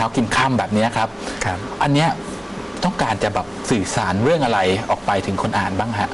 ช้ากินข้ามแบบเนี้ยครับ ครับ อันเนี้ยต้องการจะแบบสื่อสารเรื่องอะไรออกไปถึงคนอ่านบ้างฮะ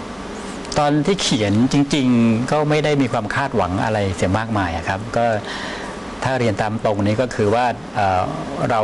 ตอนที่เขียนจริง ๆ ก็ไม่ได้มีความคาดหวังอะไรเสียมากมายอะครับ ก็ถ้าเรียนตามตรงนี้ก็คือว่าเอ่อเรา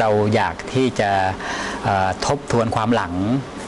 เราอยากที่จะเอ่อทบทวนความหลัง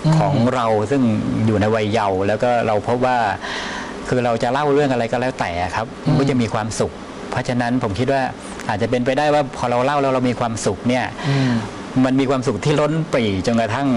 อืมของเราซึ่งอยู่ในวัยเยาว์แล้วก็เราพบว่าคือเราจะเล่าเรื่องอะไรก็แล้วแต่ครับมันก็จะมีความสุข เพราะฉะนั้นผมคิดว่าอาจจะเป็นไปได้ว่าพอเราเล่าแล้วเรามีความสุขเนี่ยมันมีความสุขที่ล้นปรีจนกระทั่ง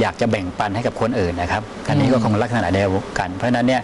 อยากจะแบ่งปันให้กับคนอื่นนะครับอันนี้ก็คงลักษณะเดียวกัน เพราะฉะนั้นเนี่ย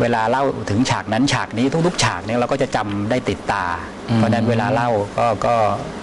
เวลาเล่าถึงฉากนั้นฉากนี้ทุกๆ ฉากเนี่ยเราก็จะจำได้ติดตาอืมเพราะฉะนั้นเวลาเล่าก็ก็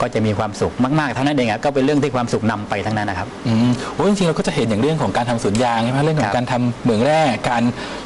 ก็จะมีความสุขมากๆเท่านั้นเองอะก็เป็นเรื่องที่ความสุขนำไปทั้งนั้นนะครับอืมโอ้ยจริงๆเราก็จะเห็นอย่างเรื่องของการทำสวนยางใช่ไหมเรื่องขอครังบการทำเหมืองแร่การ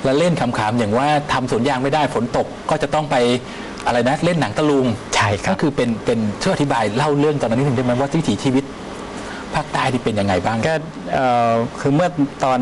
ละเล่นขำๆอย่างว่าทำสวนยางไม่ได้ฝนตกก็จะต้องไป อะไรนะเล่นหนังตะลุงใช่ครัก็บคือเป็นเป็นช่วยอธิบายเล่าเรื่องตอนนั้นนิดนึงได้ไหมว่าวิถีชีวิตภาคใต้ที่เป็นยังไงบ้างก็เอ่อคือเมื่อตอน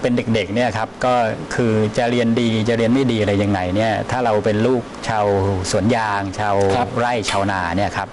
เป็นเด็กๆเนี่ยครับก็คือจะเรียนดีจะเรียนไม่ดีอะไรยังไงเนี่ยถ้าเราเป็นลูกชาวสวนยาง ชาวครับไร่ชาวนาเนี่ยครับ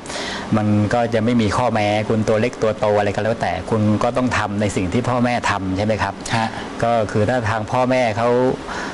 มันก็จะไม่มีข้อแม้คุณตัวเล็กตัวโตอะไรก็แล้วแต่คุณก็ต้องทำในสิ่งที่พ่อแม่ทำใช่ไหมครับฮะก็คือถ้าทางพ่อแม่เขา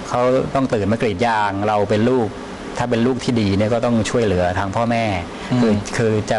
เขาต้องตื่นมากรีดยาง เราเป็นลูก ถ้าเป็นลูกที่ดีเนี่ยก็ต้องช่วยเหลือทางพ่อแม่อืมคือคือจะ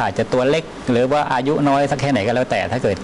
อาจจะตัวเล็ก หรือว่าอายุน้อยสักแค่ไหนก็แล้วแต่ถ้าเกิด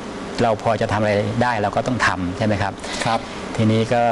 เราพอจะทำอะไรได้เราก็ต้องทำใช่ไหมครับครับ ทีนี้ก็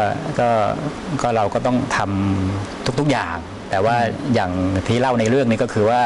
ก็ก็เราก็ต้องทำทุกๆอย่าง แต่ว่าอย่างที่เล่าในเรื่องนี้ก็คือว่า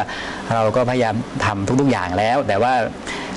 เราก็พยายามทำทุกๆอย่างแล้ว แต่ว่า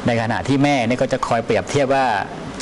ในขณะที่แม่นี่ก็จะคอยเปรียบเทียบว่า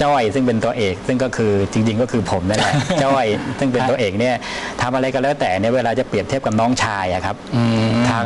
จ้อยซึ่งเป็นตัวเอก ซึ่งก็คือจริง ๆ ก็คือผมนั่นแหละจ้อยซึ่งเป็นตัวเอกเนี่ยทำอะไรก็แล้วแต่เนี่ยเวลาจะเปรียบเทียบกับน้องชายอะครับอืมทาง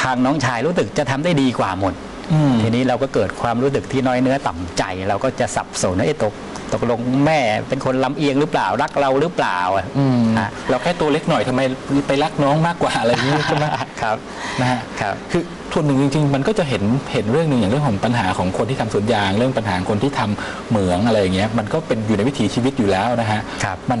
ทางน้องชายรู้สึกจะทำได้ดีกว่าหมดอืมทีนี้เราก็เกิดความรู้สึกที่น้อยเนื้อต่ำใจ เราก็จะสับสนว่าเอ๊ะตก ตกลงแม่เป็นคนลำเอียงหรือเปล่ารักเราหรือเปล่าอะอืมฮะ เราแค่ตัวเล็กหน่อยทำไมไปรักน้องมากกว่าอะไรอย่างนี้ใช่ไหม ครับ นะฮะครับ คือส่วนหนึ่งจริงๆ มันก็จะเห็นเห็นเรื่องหนึ่งอย่างเรื่องของปัญหาของคนที่ทำสวนยาง เรื่องปัญหาคนที่ทำเหมืองอะไรอย่างเงี้ยมันก็เป็นอยู่ในวิถีชีวิตอยู่แล้วนะฮะครับ มัน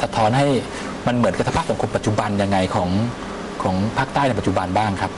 สะท้อนให้มันเหมือนกับสภาพสังคมปัจจุบันยังไงของของภาคใต้ในปัจจุบันบ้างครับ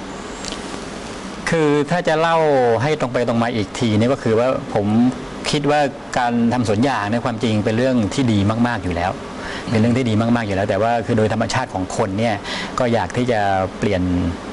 คือถ้าจะเล่าให้ตรงไปตรงมาอีกทีนี่ก็คือว่าผม คิดว่าการทำสวนยางเนี่ยความจริงเป็นเรื่องที่ดีมาก ๆอยู่แล้ว เป็นเรื่องที่ดีมากๆอยู่แล้ว แต่ว่าคือโดยธรรมชาติของคนเนี่ยก็อยากที่จะเปลี่ยน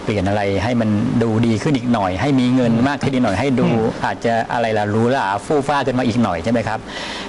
เปลี่ยนอะไรให้มันดูดีขึ้นอีกหน่อย ให้มีเงินมากขึ้นอีกหน่อยให้ดู อาจจะอะไรล่ะหรู้ล่ะฟู่ฟ้าขึ้นมาอีกหน่อยใช่ไหมครับ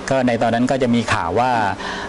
ก็ในตอนนั้นก็จะมีข่าวว่า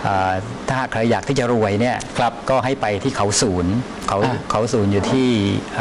เอ่อถ้าหากใครอยากที่จะรวยเนี่ยครับก็ให้ไปที่เขาศูนย์เขาอ่าเขาศูนย์อยู่ที่เ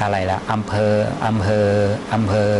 อ่ออะไรล่ะอำเภออำเภออำเภอ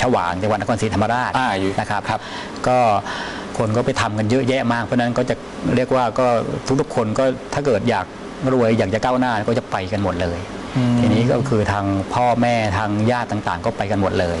ฉวางจังหวัดนครศรีธรรมราชอ่าอยู่นะครับครับ ก็คนก็ไปทำกันเยอะแยะมากเพราะฉะนั้นก็จะเรียกว่าก็ทุกๆคนก็ถ้าเกิดอยากรวยอยากจะก้าวหน้าก็จะไปกันหมดเลยอืมทีนี้ก็คือทางพ่อแม่ทางญาติต่างๆ ก็ไปกันหมดเลย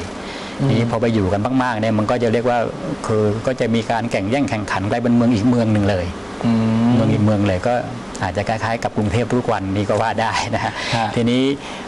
อืมทีนี้พอไปอยู่กันมากๆเนี่ยมันก็จะเรียกว่าคือก็จะมีการแข่งแย่งแข่งขันกลายเป็นเมืองอีกเมืองหนึ่งเลยอืมเมืองอีกเมืองเลยก็อาจจะคล้ายๆกับกรุงเทพทุกวันนี้ก็ว่าได้นะฮะฮะทีนี้เ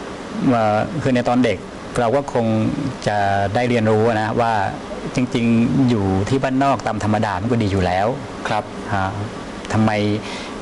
อ่อ คือในตอนเด็กเราก็คงจะได้เรียนรู้นะว่าจริง ๆ อยู่ที่บ้านนอกตามธรรมดามันก็ดีอยู่แล้วครับฮะทำไม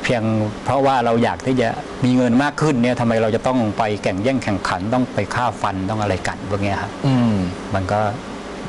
เพียงเพราะว่าเราอยากที่จะมีเงินมากขึ้นเนี่ยทำไมเราจะต้องไปแข่งแย่งแข่งขันต้องไปฆ่าฟันต้องอะไรกันพวกเนี้ยครับอืมมันก็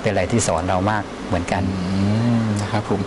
เป็นอะไรที่สอนเรามากเหมือนกันอืมนะครับผม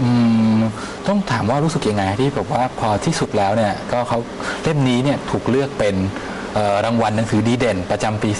อืมต้องถามว่ารู้สึกยังไงที่แบบว่าพอที่สุดแล้วเนี่ยก็เขาเล่มนี้เนี่ยถูกเลือกเป็นเอ่อ รางวัลหนังสือดีเด่น ประจำปี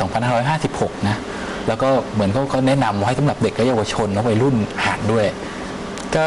2556 นะ แล้วก็เหมือนเขาเขาแนะนำไว้สำหรับเด็กและเยาวชนและวัยรุ่นอ่านด้วย ก็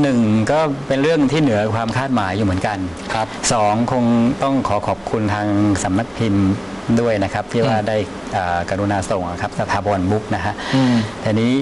หนึ่งก็เป็นเรื่องที่เหนือความคาดหมายอยู่เหมือนกันครับสองคงต้องขอขอบคุณทางสำนักพิมพ์ด้วยนะครับ ที่ว่าอืมได้อ่ากรุณาส่งอะครับสถาบันบุ๊กนะฮะอืมทีนี้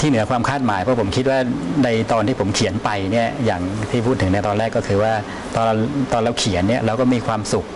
ที่เหนือความคาดหมายเพราะผมคิดว่าในตอนที่ผมเขียนไปเนี่ยอย่างที่พูดถึงในตอนแรกก็คือว่า ตอนตอนเราเขียนเนี่ยเราก็มีความสุข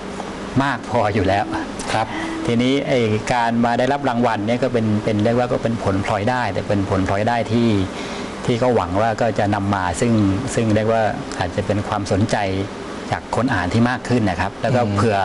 มากพออยู่แล้วครับ ทีนี้ไอ้การมาได้รับรางวัลเนี่ยก็เป็นเป็นเรียกว่าก็เป็นผลพลอยได้ แต่เป็นผลพลอยได้ที่ที่ก็หวังว่าก็จะนำมาซึ่งซึ่งเรียกว่าอาจจะเป็นความสนใจจากคนอ่านที่มากขึ้นนะครับ แล้วก็อืมเผื่อ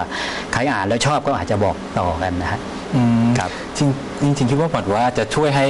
ใครอ่านแล้วชอบก็อาจจะบอกต่อกันนะฮะอืมครับจริงจริงๆคิดว่าแบบว่าจะช่วยให้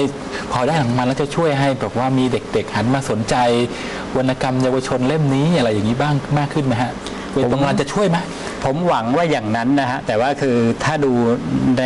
พอได้รางวัลแล้วจะช่วยให้แบบว่ามีเด็กๆหันมาสนใจวรรณกรรมเยาวชนเล่มนี้อะไรอย่างนี้บ้างมากขึ้นไหมฮะเวทรางวัลจะช่วยไหม ผผมหวังว่าอย่างนั้นนะฮะแต่ว่าคือถ้าดูใน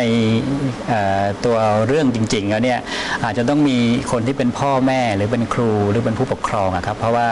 เอ่อตัวเรื่องจริงๆแล้วเนี่ยอาจจะต้องมีคนที่เป็นพ่อแม่หรือเป็นครูหรือเป็นผู้ปกครองอะครับเพราะว่า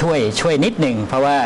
ช่วยช่วยนิดหนึ่งเพราะว่า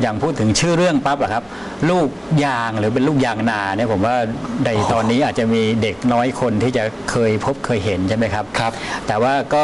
อย่างพูดถึงชื่อเรื่องปั๊บอะครับ ลูกยางหรือเป็นลูกยางนาเนี่ยผมว่าในตอนนี้อาจจะมีเด็กน้อยคนที่จะเคยพบเคยเห็นใช่ไหมครับครับ แต่ว่าก็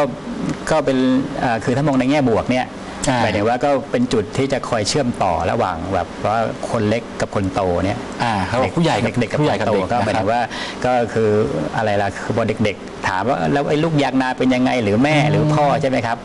ก็เป็นเอ่อคือถ้ามองในแง่บวกเนี่ยอ่า หมายถึงว่าก็เป็นจุดที่จะคอยเชื่อมต่อระหว่างแบบว่าคนเล็กกับคนโตเนี่ยอ่าเขาบอกผู้ใหญ่กับเด็กๆกับผู้ใหญ่กับโตเด็กก็หมายนะครัถึบงว่าก็คืออะไรล่ะคือพอเด็ก ๆ ถามว่าแล้วไอ้ลูกยางนาเป็นยังไงหรือแม่หรือพ่อใช่ไหมครับ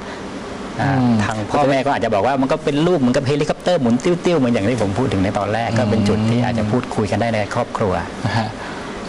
อ่าอืมทางพ่อแม่ก็อาจจะบอกว่ามันก็เป็นลูกเหมือนกับเฮลิคอปเตอร์หมุนติ้วๆเหมือนอย่างที่ผมพูดถึงในตอนแรกก็เป็นจุดที่อาจจะพูดคุยกันได้ในครอบครัวนะฮะ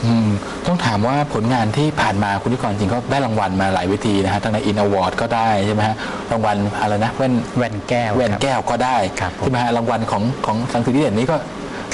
อืมต้องถามว่าผลงานที่ผ่านมาคุณนิกรจริงก็ได้รางวัลมาหลายเวทีนะฮะทั้งในอินอวอร์ดก็ได้ใช่ไหมฮะรางวัลอะไรนะแว่นแว่นแก้วแว่นครับแก้วก็ได้ครับผม ใช่ไหมฮะรางวัลของของสังสือที่เด่นนี้ก็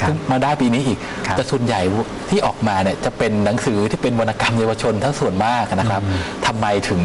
ครับเพิ่งมาได้ปีนี้อีกครับแต่ส่วนใหญ่ที่ออกมาเนี่ยจะเป็นหนังสือที่เป็นวรรณกรรมเยาวชนทั้งส่วนมากนะครับทำไมถึง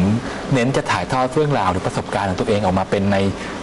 เน้นจะถ่ายทอดเรื่องราวหรือประสบการณ์ของตัวเองออกมาเป็นใน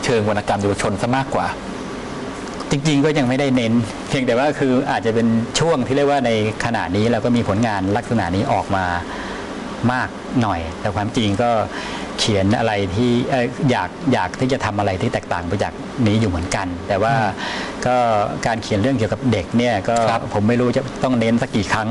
เชิงวรรณกรรมเยาวชนซะมากกว่า จริงๆก็ยังไม่ได้เน้น เพียงแต่ว่าคืออาจจะเป็นช่วงที่เรียกว่าในขณะนี้เราก็มีผลงานลักษณะนี้ออกมามากหน่อย แต่ความจริงก็ ขียนอะไรที่เอ่ออยากอยากที่จะทำอะไรที่แตกต่างไปจากนี้อยู่เหมือนกัน แต่ว่าก็การเขียนเรื่องเกี่ยวกับเด็กเนี่ยก็ครับผมไม่รู้จะต้องเน้นสักกี่ครั้ง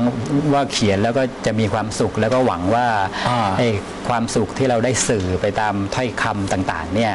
ว่าเขียนแล้วก็จะมีความสุขแล้วก็หวังว่าอ่าไอ้ความสุขที่เราได้สื่อไปตามถ้อยคำต่างๆเนี่ย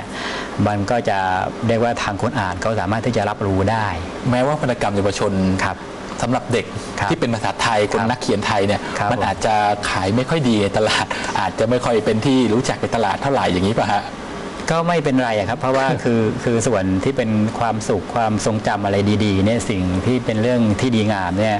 มันก็จะเรียกว่าทางคนอ่านเขาสามารถที่จะรับรู้ได้ แม้ว่าวรรณกรรมเยาวชนครับ สำหรับเด็กครับที่เป็นภาษาไทยคนครับนักเขียนไทยเนี่ยครับมันผมอาจจะขายไม่ค่อยดีในตลาด อาจจะไม่ค่อยเป็นที่รู้จักในตลาดเท่าไหร่อย่างนี้ป่ะฮะก็ไม่เป็นไรอะครับ เพราะว่าคือคือส่วนที่เป็นความสุขความทรงจำอะไรดีๆเนี่ยสิ่งที่เป็นเรื่องที่ดีงามเนี่ย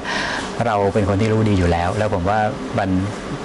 เราเป็นคนที่รู้ดีอยู่แล้ว แล้วผมว่ามัน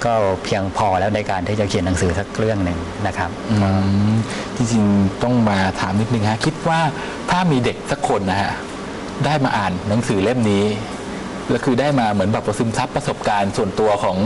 ก็เพียงพอแล้วในการที่จะเขียนหนังสือสักเรื่องหนึ่งนะครับอืมจริงๆต้องมาถามนิดนึงฮะคิดว่าถ้ามีเด็กสักคนนะฮะได้มาอ่านหนังสือเล่มนี้ แล้วคือได้มาเหมือนแบบซึมซับประสบการณ์ส่วนตัวของ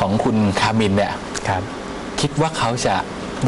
ของคุณคามินเนี่ยครับ คิดว่าเขาจะ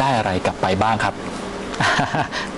ได้อะไรกลับไปบ้างครับ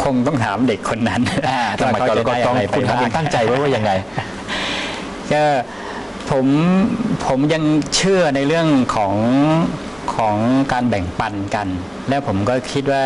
คงต้องถามเด็กคนนั้นอ่าทำไมว่าก่อนเขาแล้วก็จะได้ต้องอะไรไปคุณคามินบ้างตั้งใจไว้ว่ายังไงก็ผมผมยังเชื่อในเรื่องของของการแบ่งปันกัน และผมก็คิดว่า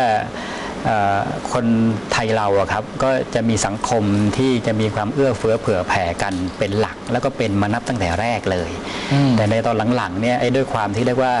เอ่อคนไทยเราอะครับ ก็จะมีสังคมที่จะมีความเอื้อเฟื้อเผื่อแผ่กันเป็นหลัก แล้วก็เป็นมานับตั้งแต่แรกเลยอืมแต่ในตอนหลังๆเนี่ยไอ้ด้วยความที่เรียกว่า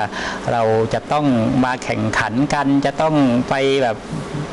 เราจะต้องมาแข่งขันกันจะต้องไปแบบ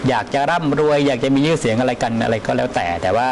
อยากจะร่ำรวย อยากจะมีชื่อเสียงอะไรกันอะไรก็แล้วแต่ แต่ว่า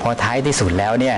พอท้ายที่สุดแล้วเนี่ย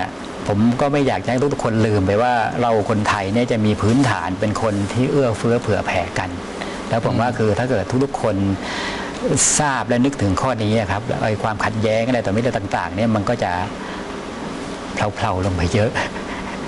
ผมก็ไม่อยากจะให้ทุกๆคนลืมไปว่าเราคนไทยเนี่ยจะมีพื้นฐานเป็นคนที่เอื้อเฟื้อเผื่อแผ่กัน แล้วผมว่าคือถ้าเกิดทุกๆคนทราบและนึกถึงข้อนี้อะครับแล้วไอ้ความขัดแย้งอะไรต่อมิตรต่างๆเนี่ยมันก็จะ เพลาๆลงไปเยอะ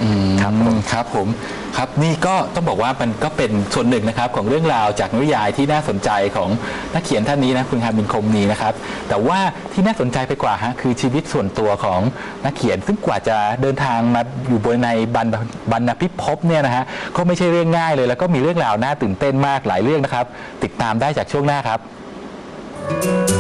อครับผมครับผมครับนี่ก็ต้องบอกว่ามันก็เป็นส่วนหนึ่งนะครับของเรื่องราวจากนิยายที่น่าสนใจของนักเขียนท่านนี้นะคุณฮามินคมนีนะครับ แต่ว่าที่น่าสนใจไปกว่าฮะคือชีวิตส่วนตัวของนักเขียน ซึ่งกว่าจะเดินทางมาอยู่บนในบรรบรรณพิภพเนี่ยนะฮะก็ไม่ใช่เรื่องง่ายเลย แล้วก็มีเรื่องราวน่าตื่นเต้นมากหลายเรื่องนะครับ ติดตามได้จากช่วงหน้าครับ